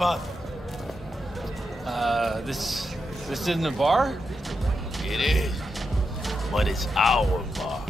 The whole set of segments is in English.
the. Uh, this... this isn't a bar? It is. But it's our bar.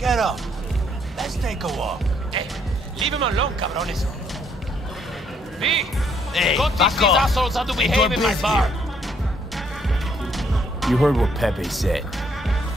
Get up. Let's take a walk. Hey, leave him alone, cabrones. V, Hey, go teach back these off. assholes how to behave in my busy. bar. You heard what Pepe said.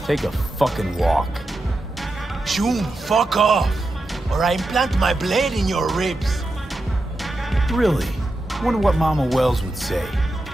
Take a fucking walk. Shun, fuck off. Or I implant my blade in your ribs. Really? I wonder what Mama Wells would say.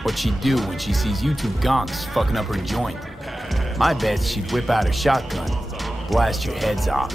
What she'd do when she sees you two gonks fucking up her joint. My bet she'd whip out her shotgun, blast your heads off.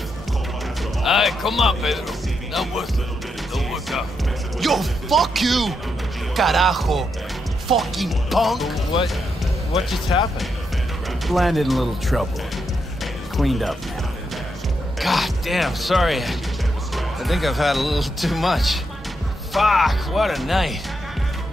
Hey, come on, Pedro. That was that work out. Yo, fuck you! Carajo! Fucking punk! What... what just happened? Landed in a little trouble. Cleaned up now. God damn, sorry. I think I've had a little too much. Fuck, what a night.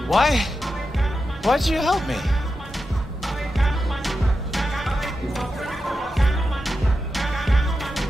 Why? Why'd you help me?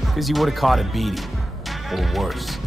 Because you would have caught a beating. Or worse.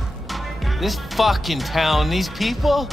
This fucking town, these people?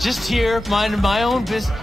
Just here, minding my own business.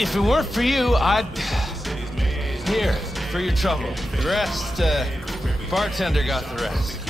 If it weren't for you, I'd... Here, for your trouble. The rest, uh, bartender got the rest.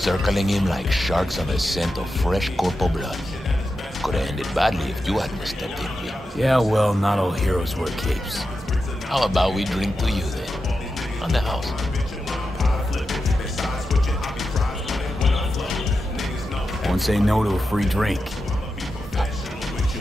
Circling him like sharks on the scent of fresh corporal blood. Could have ended badly if you hadn't stepped in, me. Yeah, well, not all heroes wear capes. How about we drink to you then? On the house. Won't say no to a free drink.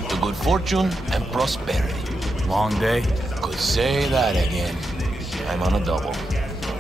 To good fortune and prosperity. Long day, Could say that again. I'm on a double.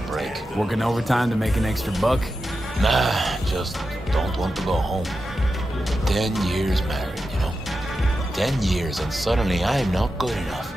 Break. working overtime to make an extra buck. Nah, just don't want to go home. Ten years married, you know? Ten years and suddenly I am not good enough.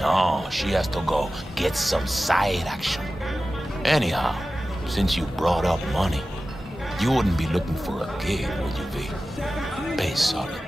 No, she has to go get some side action. Anyhow, since you brought up money, you wouldn't be looking for a gig, would you be? Pay solid.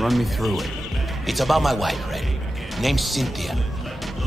Run me through it. It's about my wife, Red. Name's Cynthia.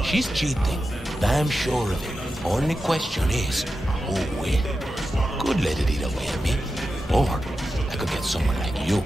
She's cheating. Damn sure of it. Only question is, oh, who will? Could let it eat away at me. Or I could get someone like you.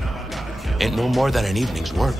Ain't no more than an evening's work.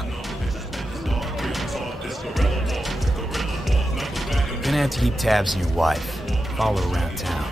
Gonna have to keep tabs on your wife. Follow her around town.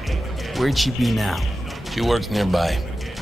Where'd she be now? She works nearby.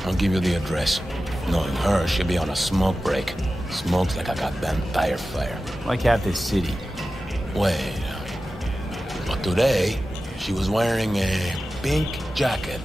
I'll give you the address. Knowing her, she'll be on a smoke break. Smokes like a goddamn tire fire. Like half this city. Wait. But today, she was wearing a pink jacket.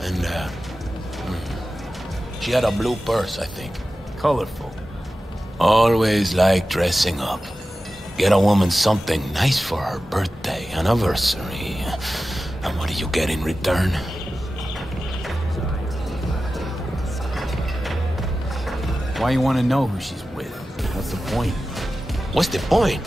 And, uh, hmm, she had a blue purse, I think. Colorful. Always like dressing up. Get a woman something nice for her birthday, anniversary. And what do you get in return? Why you want to know who she's with? What's the point? What's the point?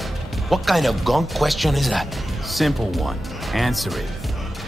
What kind of gonk question is that? Simple one. Answer it.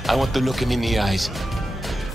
I want to look him in the eyes.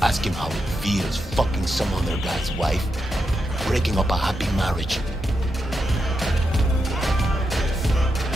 Ask him how it feels fucking some other guy's wife. Breaking up a happy marriage.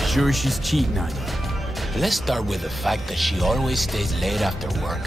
Sure she's cheating on you. Let's start with the fact that she always stays late after work.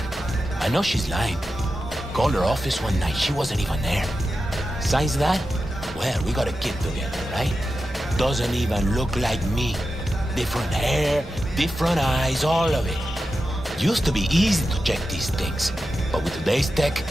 I know she's lying. Called her office one night, she wasn't even there. Besides that, well, we got a kid together, right? Doesn't even look like me. Different hair, different eyes, all of it. Used to be easy to check these things, but with today's tech,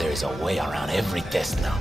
there's a way around every test now.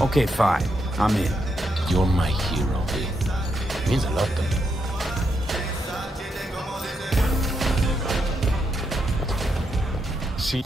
Okay, fine. I'm in. You're my hero, V. It Means a lot to me. See.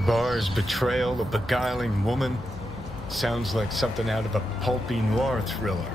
Bar's betrayal of beguiling woman sounds like something out of a pulpy noir thriller.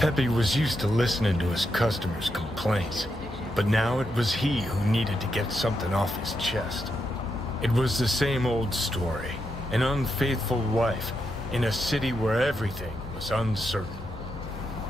Pepe was used to listening to his customers' complaints, but now it was he who needed to get something off his chest. It was the same old story an unfaithful wife in a city where everything was uncertain.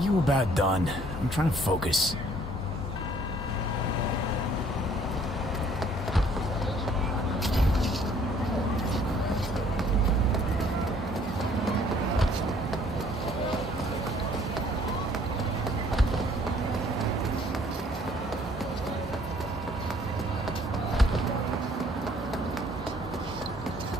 You about done. I'm trying to focus.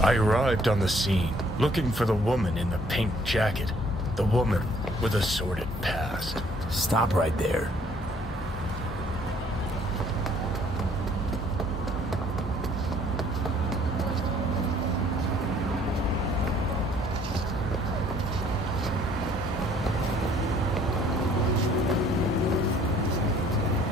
I arrived on the scene, looking for the woman in the pink jacket. The woman with a sordid past. Stop right there.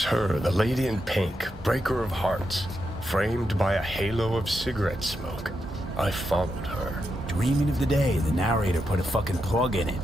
It was her, the lady in pink, breaker of hearts, framed by a halo of cigarette smoke. I followed her. Dreaming of the day the narrator put a fucking plug in it.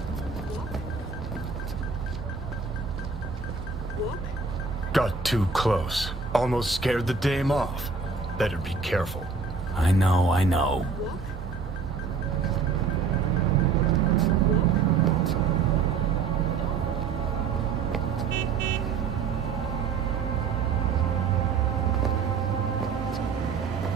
Got too close. Almost scared the dame off. Better be careful. I know, I know.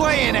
Playing at?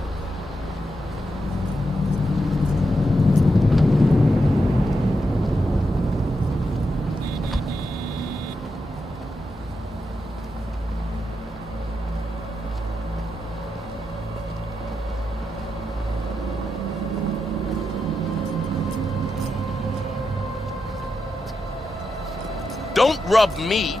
Don't rub me.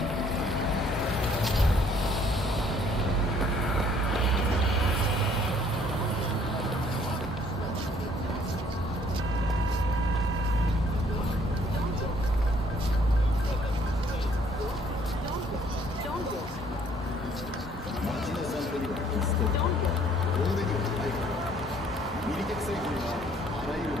explica que você diz. Para ir.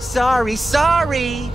Sorry, sorry!